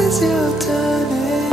is your turning.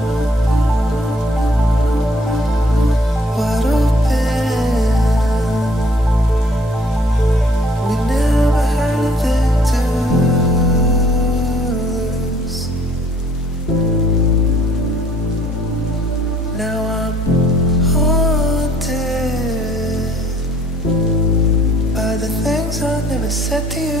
things I never said to you.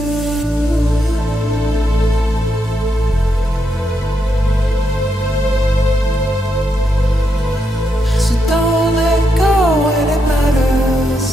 So don't let go when it matters.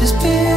Just be.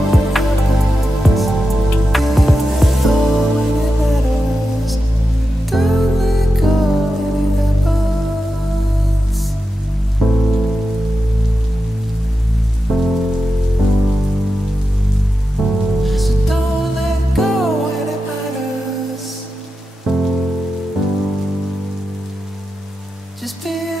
Just be